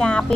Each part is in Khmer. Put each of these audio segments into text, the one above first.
ចាពី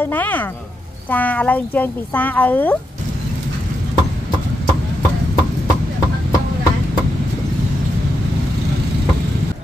ឪណាចាឥឡូវអញ្ជើញពិសាឪ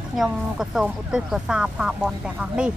ខ្ញុំក៏សូមឧទ្ទិសកុសលផលបុណ្យទាំងអស់នេះ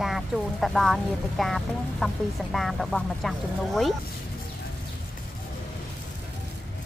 ចាជូនទៅដល់ញាតិកាទាំងតាំងពីសន្តានរបស់ម្ចាស់ជំនួយ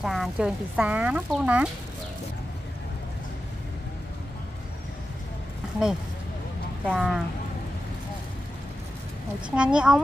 ចាអញ្ជើញពិសាណាពូណា នេះចាហើយឆ្ងាញ់នេះអ៊ំ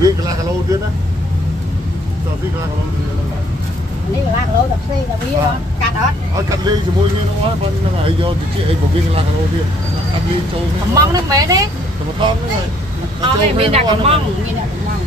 វាកន្លះគីឡូទៀតណាតើវាកន្លះគីឡូទៀតហ្នឹងនេះកន្លះគីឡូតែផ្សេងតែវាកាត់អត់ឲ្យកាត់លេងជាមួយគ្នានោះហើយបើនឹងឲ្យយកទៅជាអីបើវាកន្លះគីឡូទៀតកាត់លេងចូលកំងហ្នឹងមែនទេតែម្ដងហ្នឹងអត់ទេមានតែកំងមានតែកំង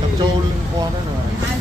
តែចូលគាត់ហ្នឹង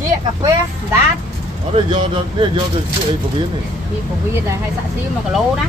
ជាកាហ្វេដាត អត់ទេយកទៅនេះយកទៅជាអីពវៀននេះវាពវាតែឲ្យសាក់ស៊ី1គីឡូណា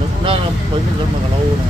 នោះណាបើនេះគាត់1គីឡូណា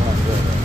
បាទ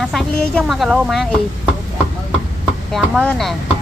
អាសា ច់លាយចឹង1គីឡូប៉ុន្មានអី50000ណា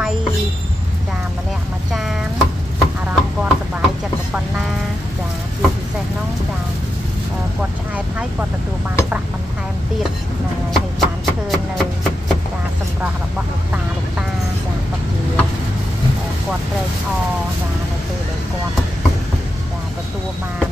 សាច់ខ្វៃចាម្នាក់មួយចានអារម្មណ៍គាត់សប្បាយចិត្តប៉ុណ្ណាចាជាពិសេសនោះចាអឺគាត់ឆ្អែតហើយគាត់ទទួលបានប្រាក់បន្ថែមទៀតហ្នឹងហើយហើយបានឃើញនៅការសម្រស់របស់លោកតាលោកតាចាគាត់ជាអឺគាត់ត្រេកអរចានៅពេលដែលគាត់ចាទទួលបាន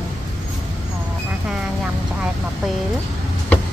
ញ៉ាំឆ្អែតមកពេល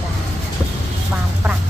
ចាបានប្រាក់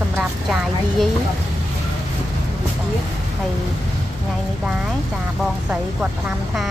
សម្រាប់ចាយវាយហើយថ្ងៃនេះដែរចាបងស្រីគាត់ផ្ដាំថា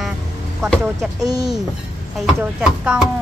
គាត់ចូលចិត្តអ៊ីហើយចូលចិត្តកង់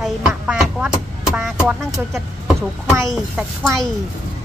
ហើយម៉ាក់ប៉ាគាត់ប៉ាគាត់ហ្នឹងចូលចិត្តជ្រូកខ្វៃសាច់ខ្វៃ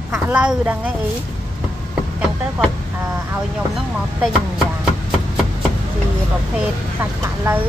ផាក់ឡូវដឹងអីអីចឹងទៅគាត់អឺឲ្យខ្ញុំហ្នឹងមកទិញចាជាប្រភេទសាច់ផាក់ឡូវ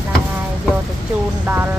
ហ្នឹងហើយយកទៅជូនដល់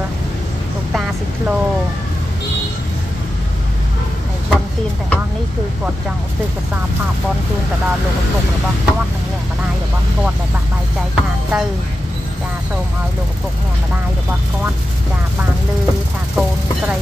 លោកតាស៊ីក្លូហើយបនទៀនទាំងអស់នេះគឺគាត់ចង់ឧទ្ទិសកុសលផលបនជូនទៅដល់លោកឪពុករបស់គាត់និងអ្នកម្ដាយរបស់គាត់ដែលបាក់បែកចែកឋានទៅចាសូមឲ្យលោកឪពុកអ្នកម្ដាយរបស់គាត់ចាបានលឺថាកូនស្រី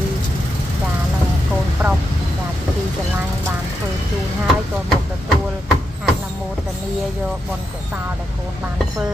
ចានិងកូនប្រុសចាជាទីស្រឡាញ់បានធ្វើជូនហើយក៏មកទទួលអនុមោទនាយកបុណ្យកុសលដែលកូនបានធ្វើ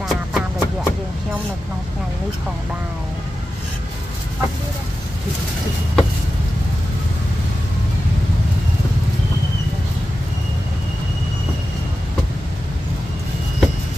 ចាតាមរយៈយើងខ្ញុំនៅក្នុងថ្ងៃនេះផងដែរ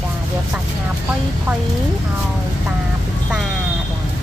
ចាយកសាច់ងាផុយផុយឲ្យតាពិសាចា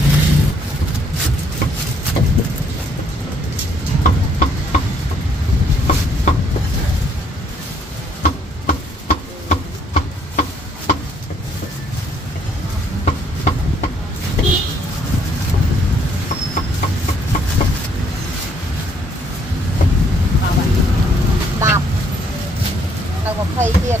10នៅ20ទៀត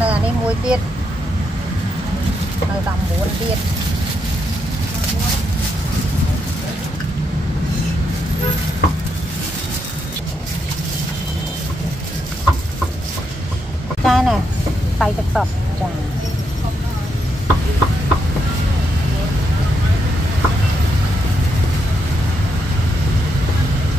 នៅអានេះមួយទៀតនៅ19ទៀតចាណែใส่ទឹកសុទ្ធចាត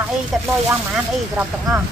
ាអីកាត់ លុយអស់ប៉ុន្មានអីគ្រប់ទាំងអស់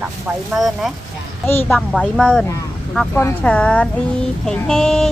18ម៉ឺនណាអី18ម៉ឺនអរគុណច្រើនអីហេងហេង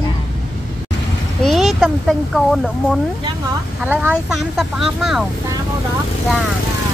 អីតំទិញកូនលើមុនចឹងហ៎ឥឡូវឲ្យ30ប្រអប់មកតាមមកដល់ចា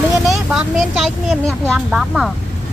មានទេបើអត់មានចែកគ្នាម្នាក់5 10មក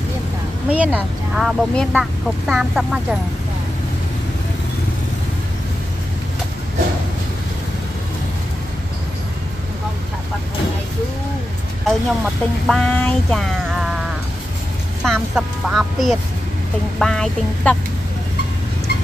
មានតាមានណាអើបើមានដាក់គ្រប់30មកចឹង កុំឆាប់បាត់ថ្ងៃយូរ ឲ្យខ្ញុំមកទិញបាយចា30ប្រអប់ទៀតទិញបាយទិញទឹក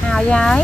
ហើយហើយ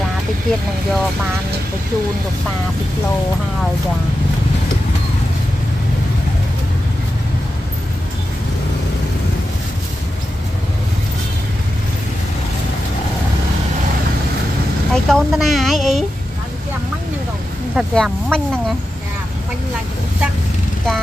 ចាតិចទៀតនឹងយកបានទៅជូនលោកតាពីគីឡូហើយចាហើយកូនទៅណាហើយអីបានចាំមិញហ្នឹងកូនទៅចាំមិញហ្នឹងហ៎ចា មិញឡើងទៅទឹកចា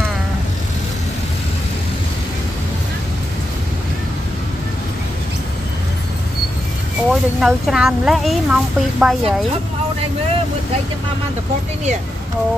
អូយដូចនៅច្រើនម្លេះអីម៉ោង2 3ហើយឈប់មកអូនឯងមើលមើលត្រីចាំបានបានតពុតនេះនេះអូ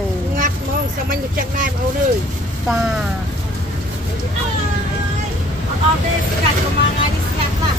យងាត់ហ្មងសាមញ្ញក៏ចឹងដែរបងអូនអើយចាអត់អត់ទេស្កាច់ប្រហែលថ្ងៃនេះស្ងាត់ណាស់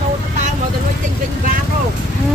ចូលទៅដើមមកទៅលុយទិញវិញបានហូអឺ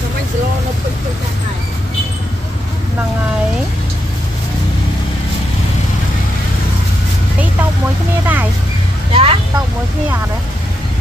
សាមញ្ញស្លនៅពេញពេញដែរហើយ ហ្នឹងហើយពីតោកមួយគ្នាដែរចាតោកមួយគ្នាអត់ទេ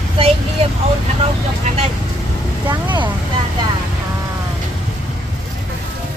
ផ្សេងវាបងអូនខាងនោះខ្ញុំខាងនេះចឹងហ៎ចាចាអា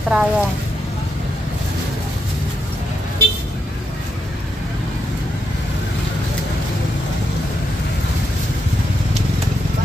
ត្រូវហើយ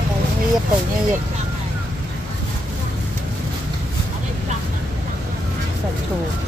ទៅងៀតទៅងៀត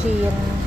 ច់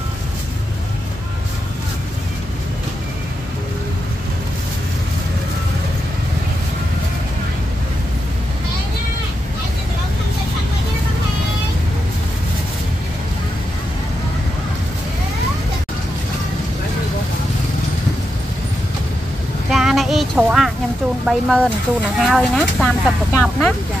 ជ្រូកចៀនចាច្រកអាខ្ញុំជូន30000ជូនទៅហើយណា30កញ្ចប់ណាចាចា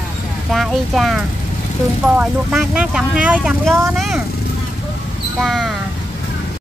ចាអីចាជូនបឲ្យលក់ដាច់ណាចាំហើយចាំយកណាចា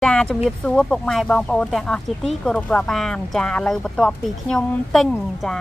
ចាជំរាបសួរពុកម៉ែបងប្អូនទាំងអស់ជាទីគោរពរាប់អាន ចាឥឡូវបន្ទាប់ពីខ្ញុំទិញចា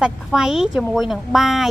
សាច់ខ្វៃជាមួយនឹងបាយ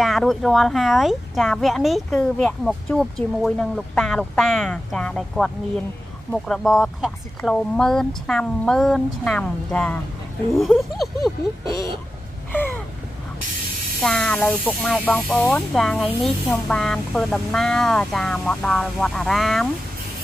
ចារួចរាល់ហើយ ចាវគ្គនេះគឺវគ្គមកជួបជាមួយនឹងលោកតាលោកតា ចាដែលគាត់មានមុខរបរធាក់ស៊ីក្លូម៉ឺនឆ្នាំម៉ឺនឆ្នាំចា ចាឥឡូវពុកម៉ែបងប្អូន ចាថ្ងៃនេះខ្ញុំបានធ្វើដំណើរចាមកដល់វត្តអារាម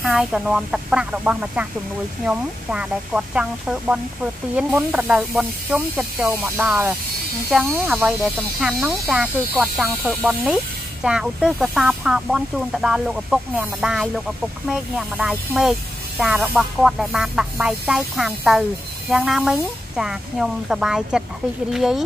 ហើយក៏នាំទឹកប្រាក់របស់ម្ចាស់ជំនួយខ្ញុំចាដែលគាត់ចង់ធ្វើបុណ្យធ្វើទានមុនរដូវបុណ្យជុំចិត្តចូលមកដល់អញ្ចឹងអ្វីដែលសំខាន់នោះចាគឺគាត់ចង់ធ្វើបុណ្យនេះចាឧទ្ទិសកុសលផលបុណ្យជូនទៅដល់លោកឪពុកអ្នកម្ដាយលោកឪពុកក្មេកអ្នកម្ដាយក្មេក ចារបស់គាត់ដែលបានដាក់បាយចែកខាងទៅយ៉ាងណាមិញចាខ្ញុំសប្បាយចិត្តរីករាយ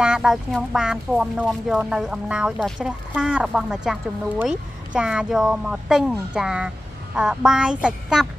ចាដោយខ្ញុំបានពំនាំយកនៅអំណោយដ៏ជ្រះថ្លារបស់ម្ចាស់ជំនួយ ចាយកមកទិញចាអឺបាយសាច់កាប់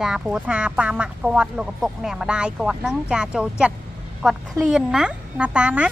ចាព្រោះថាប៉ាម៉ាក់គាត់លោកឪពុកអ្នកម្ដាយគាត់ហ្នឹងចាចូលចិត្តគាត់ឃ្លានណាណាតាណា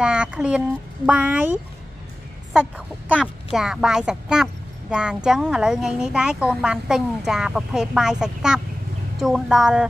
ចាឃ្លានបាយសាច់កាប់ចាបាយសាច់កាប់ ចាអញ្ចឹងឥឡូវថ្ងៃនេះដែរកូនបានទិញចាប្រភេទបាយសាច់កាប់ជូនដល់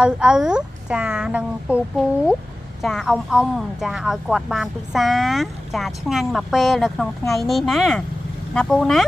ឪឪចានឹងពូពូចាអ៊ំអ៊ំចាឲ្យគាត់បានពិសាចាឆ្ងាញ់មកពេលនៅក្នុងថ្ងៃនេះណាណាពូណា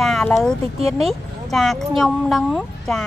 ចាឥឡូវតិចទៀតនេះ ចាខ្ញុំនឹងចា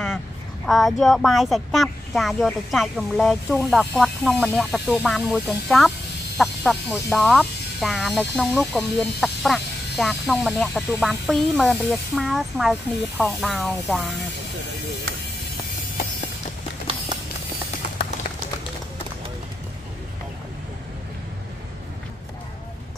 អឺយកបាយសាច់កាប់ចាយកទៅចែករំលែកជូនដល់គាត់ក្នុងម្នាក់ទទួលបានមួយកញ្ចប់ទឹកសុទ្ធមួយដបចានៅក្នុងនោះក៏មានទឹកប្រាក់ ចាក្នុងម្នាក់ទទួលបាន20000រៀលស្មើស្មើគ្នាផងដែរចា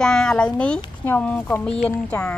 ចាឥឡូវនេះខ្ញុំក៏មានចា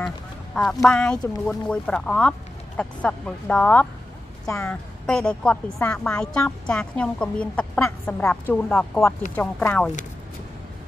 អឺបាយចំនួន1ប្រអប់ទឹកសុទ្ធមួយដបចាពេលដែលគាត់ពិសាបាយចប់ចាខ្ញុំក៏មានទឹកប្រាក់សម្រាប់ជូនដល់គាត់ជាចុងក្រោយ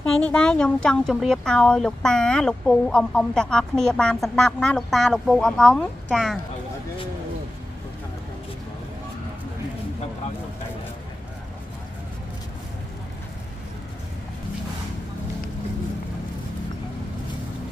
ថ្ងៃនេះដែរខ្ញុំចង់ជម្រាបឲ្យលោកតាលោកពូអ៊ំអ៊ំទាំងអស់គ្នាបានស្ដាប់ណាលោកតាលោកពូអ៊ំអ៊ំចា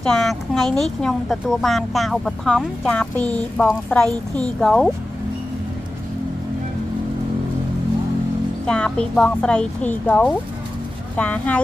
ចាថ្ងៃនេះខ្ញុំទទួលបានការឧបត្ថម្ភចាពីបងស្រី Tigo ចាពីបងស្រី Tigo ចាហៅ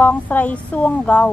បងស្រីសួងកោ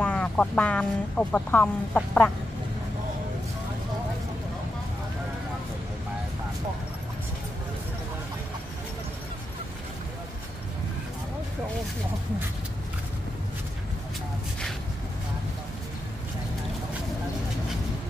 ចាគាត់បានឧបត្ថម្ភទឹកប្រាក់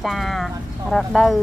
ចារដូវ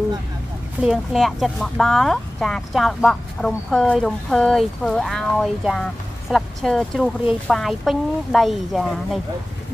ភ្លៀងធ្លាក់ចិត្តមកដល់ចាខ្យល់បក់រំភើយរំភើយធ្វើឲ្យចា ស្លឹកឈើជ្រុះរាយប៉ាយពេញដីចានេះ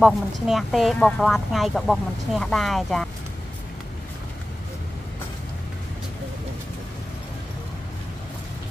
បោះមិនឈ្នះទេបោះរាល់ថ្ងៃក៏បោះមិនឈ្នះដែរចា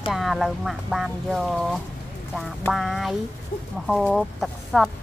ចាឥឡូវម៉ាក់បានយកចាបាយម្ហូបទឹកសុទ្ធ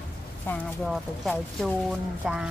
ចាយកទៅចែកជូនចា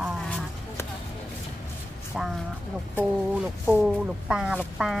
អឺចាលោកពូលោកពូលោកតាលោកតា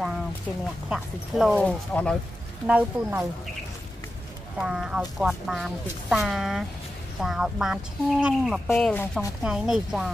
ចាជាអ្នកធាក់ស៊ីក្លូអស់ហើយនៅពូនៅ ចាឲ្យគាត់បានពិសាចាឲ្យបានឆ្ងាញ់មកពេលនៅក្នុងថ្ងៃនេះចា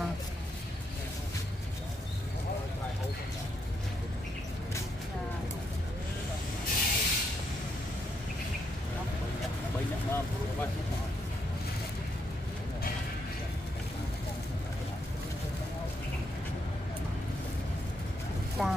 ចា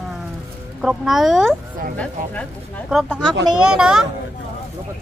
គ្រប់នៅគ្រប់ទាំងអស់គ្នាហើយណា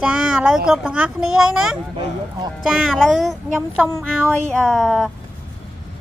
ចាឥឡូវគ្រប់ទាំងអស់គ្នាហើយណាចាឥឡូវខ្ញុំសុំឲ្យ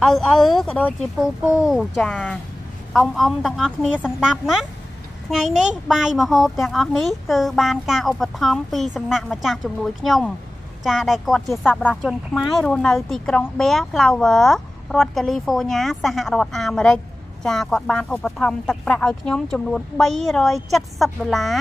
អឺឪឪក៏ដូចជាពូពូចាអ៊ំអ៊ំទាំងអស់គ្នាសន្តាប់ណាថ្ងៃនេះបាយមហូបទាំងអស់នេះគឺបានការឧបត្ថម្ភពីសំណាក់ម្ចាស់ជំនួយខ្ញុំចាដែលគាត់ជាសប្បុរសជនខ្មែររស់នៅទីក្រុង Bear Flower រដ្ឋកាលីហ្វ័រញ៉ាសហរដ្ឋអាមេរិកចាគាត់បានឧបត្ថម្ភទឹកប្រាក់ឲ្យខ្ញុំចំនួន370ដុល្លារ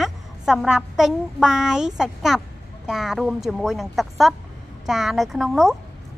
សម្រាប់ទិញបាយសាច់កាប់ចារួមជាមួយនឹងទឹកសុទ្ធចានៅក្នុងនោះ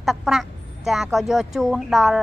ទឹកប្រាក់ចាក៏យកជូនដល់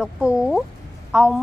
លោកពូអ៊ំ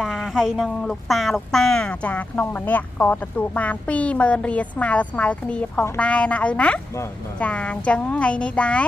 ចាហើយនឹងលោកតាលោកតា ចា ក្នុងម្នាក់ក៏ទទួលបាន20000រៀលស្មើស្មើគ្នាផងដែរណាឪណាបាទបាទចាអញ្ចឹងថ្ងៃនេះដែរ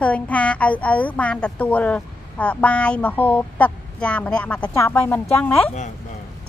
ឃើញថាឪឪបានទទួលអឺបាយមហូបទឹកចាម្នាក់មកកញ្ចប់ហើយមិនអញ្ចឹងណាបាទបាទ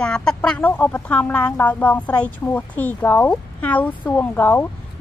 ចាទឹកប្រាក់នោះឧបត្ថម្ភឡើងដោយបងស្រីឈ្មោះធីហ្គោហៅសួងហ្គោ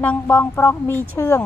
និងបងប្រុសមីឈឿង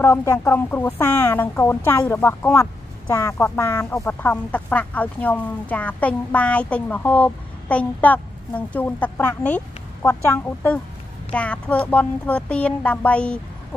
ព្រមទាំងក្រុមគ្រួសារនិងកូនចៅរបស់គាត់ចាគាត់បានឧបត្ថម្ភទឹកប្រាក់ឲ្យខ្ញុំចាទិញបាយទិញម្ហូបទិញទឹកនិងជូនទឹកប្រាក់នេះគាត់ចង់ឧទ្ទិសចាធ្វើបុណ្យធ្វើទានដើម្បី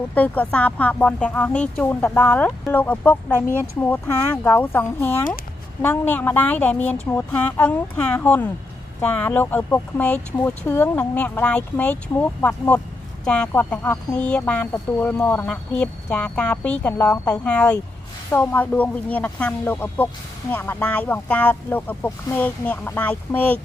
ឧទ្ទិសកុសលផលបុណ្យទាំងអស់នេះជូនទៅដល់លោកឪពុកដែលមានឈ្មោះថាហ្គោសង្ហាងនិងអ្នកម្ដាយដែលមានឈ្មោះថាអឹងខាហ៊ុន ចាលោកឪពុកក្មេកឈ្មោះឈឿងនិងអ្នកម្ដាយក្មេកឈ្មោះវត្តមុតចាគាត់ទាំងអស់គ្នាបានទទួលមរណភាពចាកាលពីកន្លងទៅហើយសូមឲ្យដួងវិញ្ញាណក្ខន្ធលោកឪពុកអ្នកម្ដាយបង្កើតលោកឪពុកក្មេកអ្នកម្ដាយក្មេក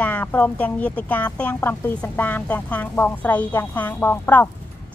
ចាព្រមទាំងញាតិកាទាំង7សន្តានទាំងខាងបងស្រីទាំងខាងបងប្រុស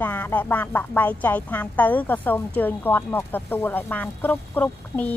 ចាដែលបានបាក់បែកចែកឋានទៅក៏សូមអញ្ជើញគាត់មកទទួលឲ្យបានគ្រប់គ្រប់គ្នា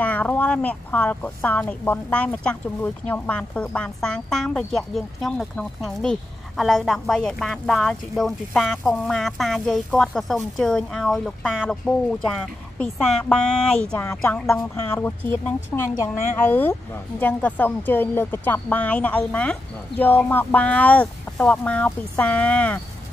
ចារាល់មគ្គផលកុសលនៃបុណ្យដែលម្ចាស់ជំនួយខ្ញុំបានធ្វើបានសាងតាមរយៈយើងខ្ញុំនៅក្នុងថ្ងៃនេះឥឡូវដើម្បីឲ្យបានដល់ជីដូនជីតាកងម៉ាតាយាយគាត់ក៏សូមអញ្ជើញឲ្យលោកតាលោកពូចាពិសាបាយចាចង់ដឹងថារសជាតិហ្នឹងឆ្ងាញ់យ៉ាងណាឪបាទអញ្ចឹងក៏សូមអញ្ជើញលើកកញ្ចប់បាយណាឪណាបាទយកមកបើកបន្ទាប់មកពិសា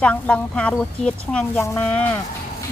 ចង់ដឹងថារសជាតិឆ្ងាញ់យ៉ាងណា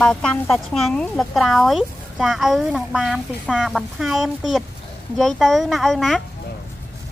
បើកាន់តែឆ្ងាញ់លើកក្រោយ ចាឪនឹងបានពិសាបន្ថែមទៀតនិយាយទៅណាឪណាបាទ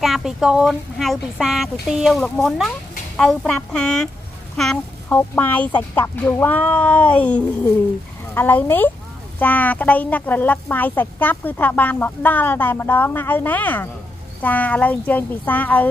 កាលពីកូនហៅពិសាគុយទាវលោកមុនហ្នឹងឪប្រាប់ថាខានហូបបាយសាច់កាប់យូរហើយឥឡូវនេះចាក្តីនឹករលឹកបាយសាច់កាប់គឺថាបានមកដល់តែម្ដងណាឪណាចាឥឡូវអញ្ជើញពិសាឪ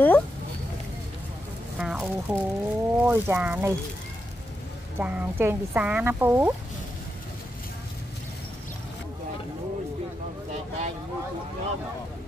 អាអូហូយចានេះចាអញ្ជើញពិសាណាពូ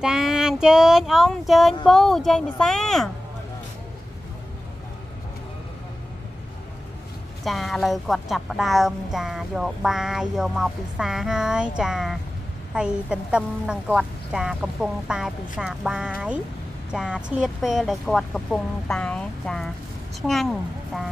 ចាអញ្ជើញអ៊ំអញ្ជើញពូអញ្ជើញពិសាចាឥឡូវគាត់ចាប់ផ្ដើម ចាយកបាយយកមកពិសាហើយចាហើយទន្ទឹមនឹងគាត់ចាកំពុងតែពិសាបាយចាឆ្លៀតពេលដែលគាត់កំពុងតែចាឆ្ងាញ់ចា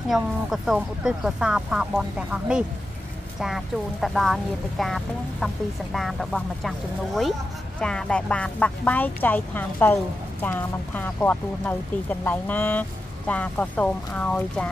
ខ្ញុំក៏សូមឧទ្ទិសកុសលផលបុណ្យទាំងអស់នេះចាជូនទៅដល់ញាតិកាទាំងតាំងពីសន្តានរបស់ម្ចាស់ជំនួយ ចាដែលបានបាក់បែកចែកឋានទៅ ចាមិនថាគាត់រស់នៅទីកន្លែងណា ចាក៏សូមឲ្យចា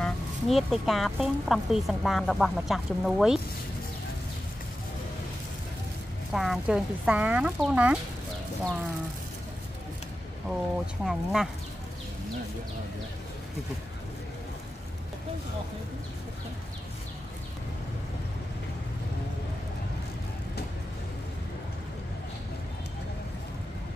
ញាតិកាទាំង7សន្តានរបស់ម្ចាស់ជំនួយចាអញ្ជើញពិសាណាពូណាចាអូឆ្ងាញ់ណាស់ ណាយកឲ្យយក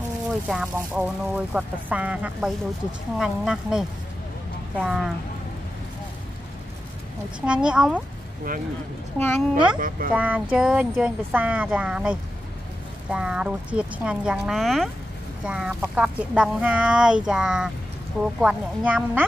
អូយ ចាបងប្អូនអើយគាត់ពិសាហាក់បីដូចជាឆ្ងាញ់ណាស់នេះចាហើយឆ្ងាញ់នេះអ៊ំឆ្ងាញ់ឆ្ងាញ់ណាបាទបាទចាអញ្ជើញអញ្ជើញពិសាចានេះចារសជាតិឆ្ងាញ់យ៉ាងណា ចាប្រកាសជាដឹងហើយចាព្រោះគាត់អ្នកញ៉ាំណា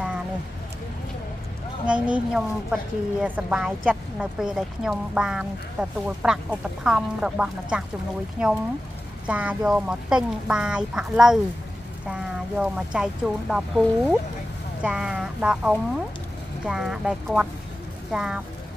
ចានេះថ្ងៃនេះខ្ញុំពិតជាសប្បាយចិត្តនៅពេលដែលខ្ញុំបានទទួលប្រាក់ឧបត្ថម្ភរបស់ម្ចាស់ជំនួយខ្ញុំ ចាយកមកទិញបាយផាក់ឡូវចាយកមកចែកជូនដល់ពូចាដល់អ៊ំចាដែលគាត់ចា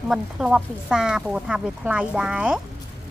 មិនធ្លាប់ពិសាព្រោះថាវាថ្លៃដែរ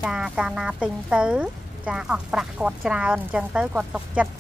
ចាកាលណាទិញទៅ ចាអស់ប្រាក់គាត់ច្រើនអញ្ចឹងទៅគាត់ទុកចិត្ត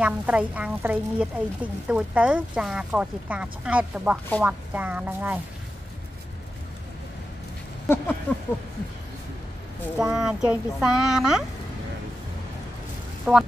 ញ៉ាំត្រីអាំងត្រីងៀតអីតិចតួចទៅ ចាក៏ជាការឆ្អែតរបស់គាត់ចាហ្នឹងហើយចាអញ្ជើញពិសាណាទាន់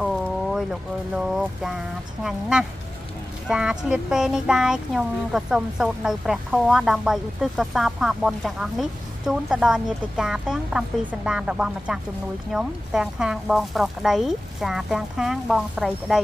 អូយលោកអើយលោកចាឆ្ងាញ់ណាស់ចាឆ្លៀតពេលនេះដែរខ្ញុំក៏សូមសូត្រនៅព្រះធម៌ដើម្បីឧទ្ទិសកុសលផលបុណ្យទាំងអស់នេះជូនទៅដល់ញាតិកាទាំង7សន្តានរបស់ម្ចាស់ជំនួយខ្ញុំទាំងខាងបងប្រុសក្តីចាទាំងខាងបងស្រីក្តី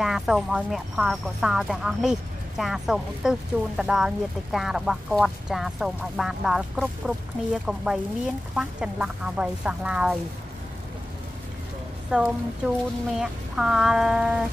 ចាសូមឲ្យមគ្គផលកុសលទាំងអស់នេះចាសូមឧទ្ទិសជូនទៅដល់ញាតិការបស់គាត់ចាសូមឲ្យបានដល់គ្រប់គ្រប់គ្នាកុំបីមានខ្វះចន្លោះអ្វីសោះឡើយ សូមជូនមគ្គផល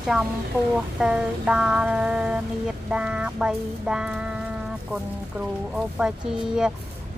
ចំពោះទៅដល់មេដាបៃតាគុណគ្រូអូបជា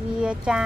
វាចា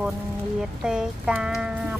គុណញាតិកា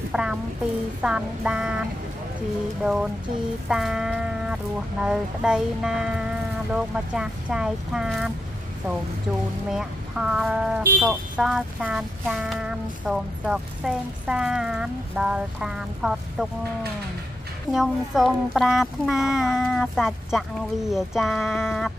7ពីសន្តានជីដូនជីតារស់នៅក្តីណា លោកម្ចាស់ចែកឋាន សូមជូនមគ្គ ផលកុសលខានកានសូមសុខសេមសានដល់ឋានផុតទុក្ខខ្ញុំសូមប្រាថ្នាសច្ចៈវាចា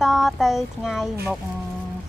តទៅថ្ងៃមុខ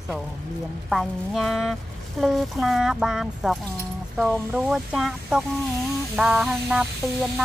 សូមមានបញ្ញាភ្លឺថ្លាបានសុខសូមរួចចាក់ទុកដល់ណាពីណ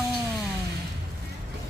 ង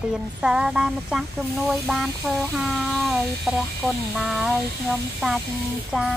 ទានសិលដែលម្ចាស់ជំនួយបានធ្វើហើយព្រះគុណណាយខ្ញុំសាច់ចា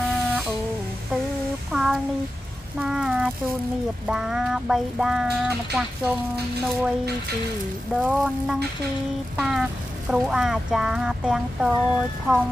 អូទឺផលនេះណាជូនមេត្តាបៃតាម្ចាស់ជំនួយជីដូននិងជីតាគ្រូអាចារ្យទាំងតូចធំ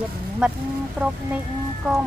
ញាតិមិត្តគ្រប់និគម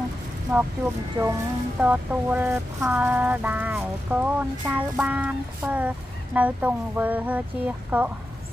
មកជួបជុំទទួលផលដែរកូនចៅបានធ្វើនៅទង្វើជាកុ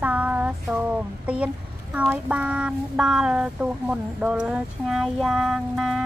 សលសូមទៀនឲ្យបានដល់ទូមណ្ឌលឆ្ងាយយ៉ាងណា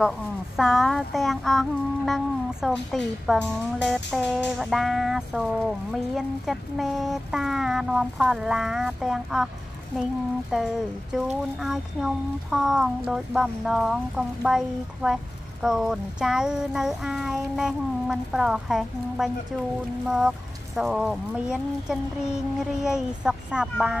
កុសលទាំងអស់នឹងសូមទីពឹងលើទេវតាសូមមានចិត្តមេត្តានាំផលឡាទាំងអស់នេះទៅជូនឲ្យខ្ញុំផងដោយបំណងកំបីធ្វេះកូនចៅនៅឯនេះមិនប្រហែសបញ្ជូនមក សូមមានចិនរីងរាយសុខសប្បា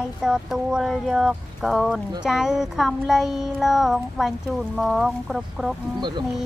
យទទួលយកកូនចៅខំលៃលងបញ្ជូនមកគ្រប់គ្រប់គ្នា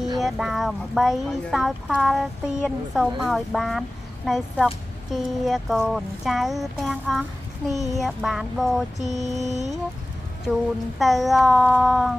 ដើម្បីសោយផលទៀនសូមឲ្យបាន នៅសុខជាកូនចៅទាំងអស់គ្នាបានបូជាជូនទៅអង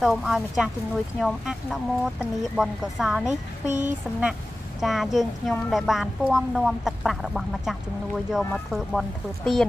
សូមឲ្យម្ចាស់ជំនួយខ្ញុំអនុមោទនាបុណ្យកុសលនេះពីសំណាក់ ចាយើងខ្ញុំដែលបានពួមនាំទឹកប្រាក់របស់ម្ចាស់ជំនួយយកមកធ្វើបុណ្យធ្វើទាន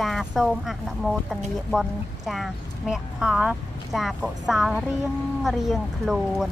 ចាសូមអនុមោទនាបុណ្យចាមគ្គផលចាកុសលរៀងរៀងខ្លួន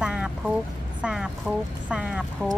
សាធុសាធុសាធុ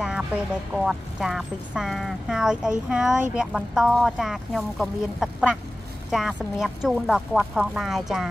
ចាពេលដែលគាត់ចាពិសាហើយអីហើយវគ្គបន្តចាខ្ញុំក៏មានទឹកប្រាក់ ចាសម្រាប់ជូនដល់គាត់ផងដែរចា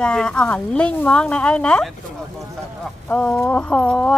ចាអស់លីងហ្មងណាឪណាអូហ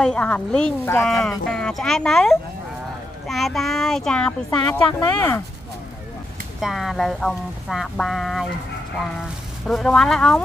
យអស់លីងចាឆ្អែតនៅឆ្អែតដែរចាពិសាចាស់ណា ចាលើអ៊ំផ្សាបាយចារួចរាល់ហើយអ៊ំ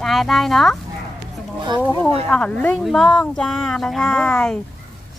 ឆ្អែតដែរណោះអូយអស់លីងហ្មងចាហ្នឹងហើយ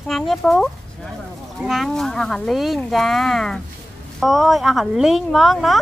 ឆ្ងាញ់ទេពូឆ្ងាញ់អស់លីងចា អូយអស់លីងហ្មងណា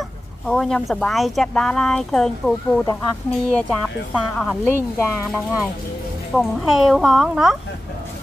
អូខ្ញុំសប្បាយចិត្តដល់ហើយឃើញពូពូទាំងអស់គ្នាចាពិសាអស់លីងចាហ្នឹងហើយពងហេវហងណា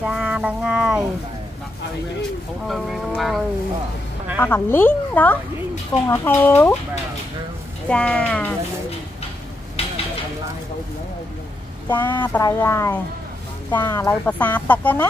ចាហ្នឹងហើយអូយអស់លីងណាពងហេវចាចាត្រូវហើយចាឥឡូវភាសាទឹកណា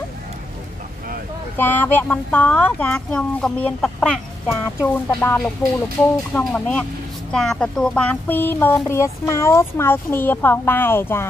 ចាវគ្គបន្តចាខ្ញុំក៏មានទឹកប្រាក់ ចាជូនទៅដល់លោកពូលោកពូក្នុងម្នាក់ចាទទួលបាន20000រៀលស្មើស្មើគ្នាផងដែរចា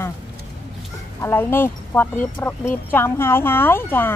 ឥឡូវនេះគាត់រៀបរៀបចំហើយហើយចា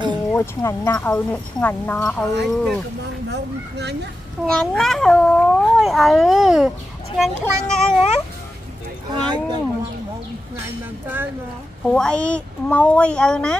អូយឆ្ងាញ់ណាស់ឪនេះឆ្ងាញ់ណាស់ឪឆ្ងាញ់ណាស់អូយឪឆ្ងាញ់ខ្លាំងណាស់ហ៎ឆ្ងាញ់ព្រោះអីម៉ួយឪណា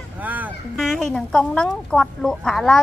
ហើយនឹងកងហ្នឹងគាត់លក់ប្រាក់លើ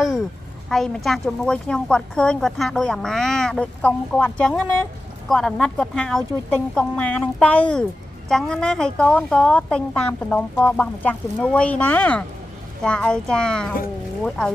ហើយម្ចាស់ជំនួយខ្ញុំគាត់ឃើញគាត់ថាដូចអាម៉ាដូចកងគាត់អញ្ចឹងណាគាត់អាណិតគាត់ថាឲ្យជួយទិញកងម៉ាហ្នឹងទៅអញ្ចឹងណាហើយកូនក៏ទិញតាមតំណពរបស់ម្ចាស់ជំនួយណាចាឪចាអូយ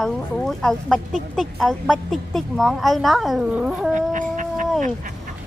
ឪឪអូយឪបិចតិចតិចឪបិចតិចតិចហ្មងឪណោះអើយ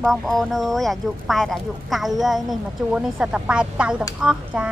បងប្អូនអើយអាយុ8អាយុ9ហើយនេះមកជួរនេះសិតតែ8 9ទាំងអស់ចា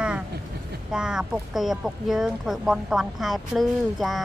ចាពុកគេពុកយើងធ្វើបន់តាន់ខែភ្លឺចា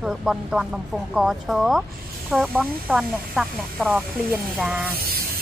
ធ្វើបន់តាន់បំពង់កឈរធ្វើបន់តាន់អ្នកសក់អ្នកក្រឃ្លៀនចា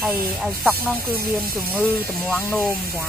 ហើយឲ្យសក់នោះគឺមានជំងឺតម្ងនោមចា